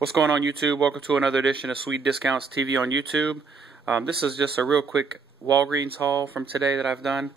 What's going on YouTube? Welcome to another edition of Sweet Discounts TV on YouTube. Um, this is just a real quick Walgreens haul from today that I've done.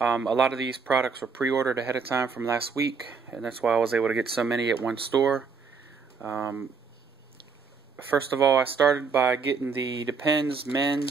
Um, a lot of these products were pre-ordered ahead of time from last week, and that's why I was able to get so many at one store. Um, first of all, I started by getting the Depends Men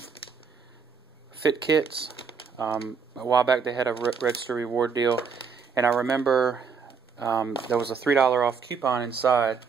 Fit Kits. Um, a while back they had a re register reward deal, and I remember um, there was a $3 off coupon inside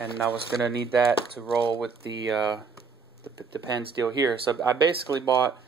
and I was going to need that to roll with the, uh, the, Depends deal here. So I basically bought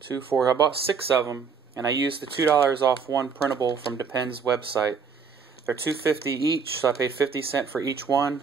two, four, I bought six of them, and I used the two dollars off one printable from Depends website. They're two fifty each, so I paid fifty cent for each one.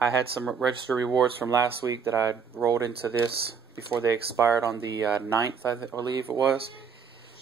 I had some register rewards from last week that I rolled into this before they expired on the uh, 9th, I believe it was.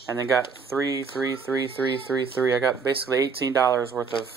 And then got three, three, three, three, three, three. I got basically $18 worth of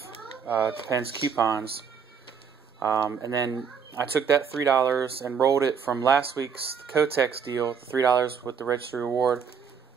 uh, Depends coupons um, and then I took that $3 and rolled it from last week's Kotex deal, the $3 with the registry reward,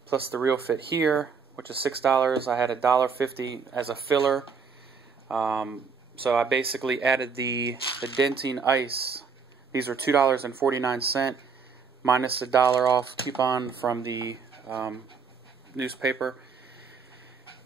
plus the real fit here, which is $6. I had a $1.50 as a filler. Um, so I basically added the, the Dentyne Ice. These were $2.49 minus the dollar off coupon from the um, newspaper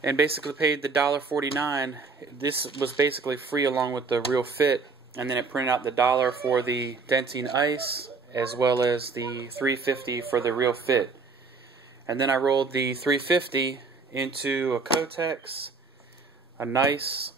and basically paid the $1.49. This was basically free along with the real fit and then it printed out the dollar for the Dentyne Ice as well as the 350 for the real fit. And then I rolled the 350 into a Kotex, a nice,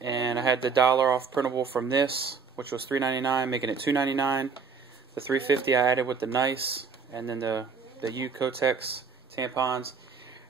and I had the dollar off printable from this, which was 3.99, making it 2.99. The 350 I added with the nice, and then the the U Kotex tampons.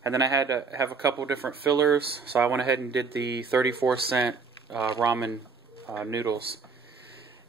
And then I had to have a couple different fillers, so I went ahead and did the 34 cent uh, ramen uh, noodles.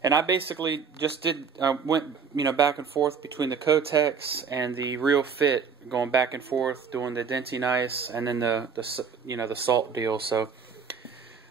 And I basically just did uh, went you know back and forth between the Kotex and the Real Fit, going back and forth doing the Dentyne Ice and then the the you know the salt deal. So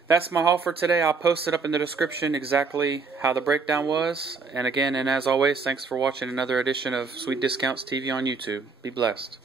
that's my haul for today. I'll post it up in the description exactly how the breakdown was. And again, and as always, thanks for watching another edition of Sweet Discounts TV on YouTube. Be blessed.